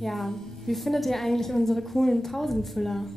Ja, wie findet ihr eigentlich unsere coolen Pausenfüller?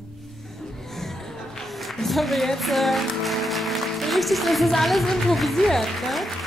Das haben wir jetzt äh, richtig, das ist alles improvisiert, ne?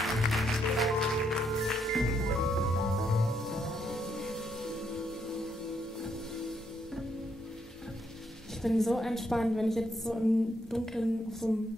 bin so entspannt, wenn ich jetzt so im Dunkeln auf so einem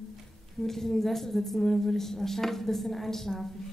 gemütlichen Sessel sitzen würde, würde ich wahrscheinlich ein bisschen einschlafen.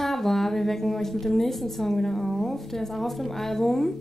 Aber wir wecken euch mit dem nächsten Song wieder auf. Der ist auch auf dem Album.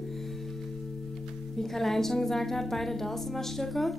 Wie Karl-Heinz schon gesagt hat, beide Dawsomer-Stücke.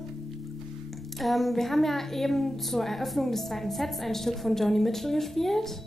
Ähm, wir haben ja eben zur Eröffnung des zweiten Sets ein Stück von Joni Mitchell gespielt.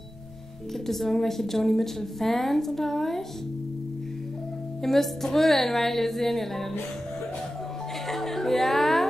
Gibt es irgendwelche Joni Mitchell-Fans unter euch? Ihr müsst brüllen, weil wir sehen ihr leider nicht. Ja?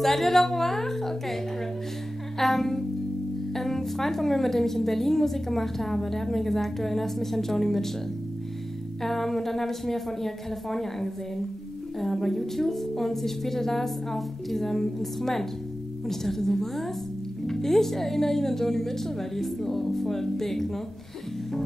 Seid ihr noch wach? Okay, cool. Ähm, ein Freund von mir, mit dem ich in Berlin Musik gemacht habe, der hat mir gesagt, du erinnerst mich an Joni Mitchell. Ähm, und dann habe ich mir von ihr California angesehen äh, bei YouTube und sie spielte das auf diesem Instrument. Und ich dachte so, was? Ich erinnere ihn an Joni Mitchell, weil die ist so voll big, ne?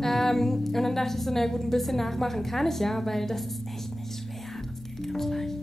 Ähm, und dann dachte ich so, na gut, ein bisschen nachmachen kann ich ja, weil das ist echt nicht schwer, das geht ganz leicht.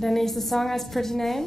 Der nächste Song heißt Pretty Name.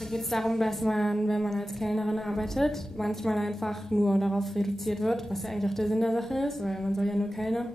Da geht es darum, dass man, wenn man als Kellnerin arbeitet, manchmal einfach nur darauf reduziert wird, was ja eigentlich auch der Sinn der Sache ist, weil man soll ja nur Kellner.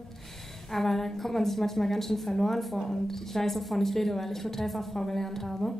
Aber da kommt man sich manchmal ganz schön verloren vor und ich weiß, wovon ich rede, weil ich Hotelfachfrau gelernt habe.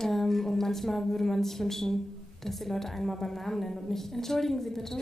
Ähm, und manchmal würde man sich wünschen, dass die Leute einen mal beim Namen nennen und nicht, entschuldigen Sie bitte.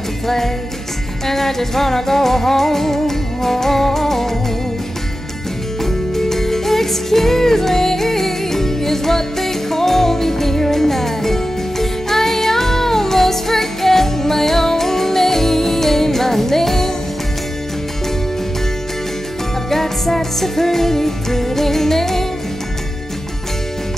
Cleaned the place, and I just wanna go home. Excuse me, is what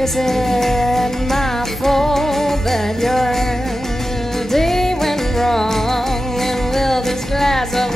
Is it my fault that your day went wrong? And will this glass of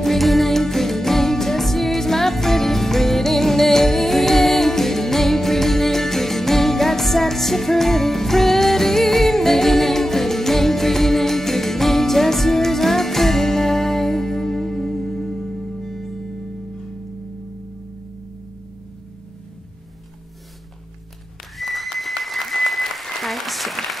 Thanks.